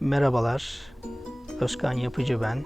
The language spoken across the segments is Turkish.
Merhabalar, Özkan Yapıcı ben.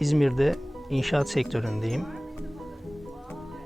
İzmir'de inşaat sektöründeyim.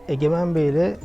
Egemen Bey ile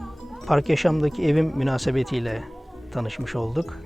Park Yaşam'daki evim münasebetiyle tanışmış olduk.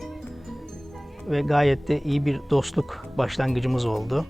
Ve gayet de iyi bir dostluk başlangıcımız oldu.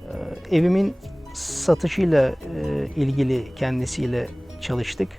Ee, Evimin satışıyla e, ilgili kendisiyle çalıştık.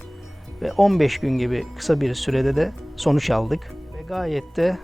Ve 15 gün gibi kısa bir sürede de sonuç aldık. Ve gayet de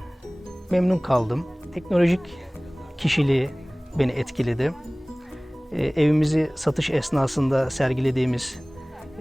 memnun kaldım. Teknolojik kişiliği beni etkiledi. Ee, evimizi satış esnasında sergilediğimiz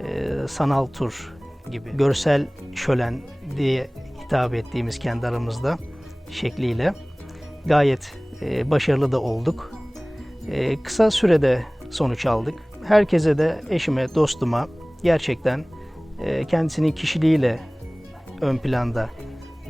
e, sanal tur gibi görsel şölen diye hitap ettiğimiz kendi aramızda şekliyle gayet e, başarılı da olduk. E, kısa sürede sonuç aldık. Herkese de eşime, dostuma gerçekten e, kendisinin kişiliğiyle ön planda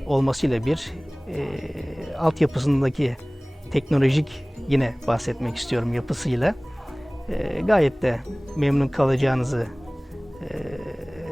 olmasıyla bir e, altyapısındaki teknolojik yine bahsetmek istiyorum yapısıyla e, gayet de memnun kalacağınızı e,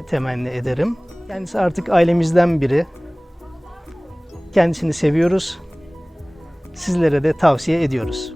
temenni ederim. Kendisi artık ailemizden biri. Kendisini seviyoruz. Sizlere de tavsiye ediyoruz.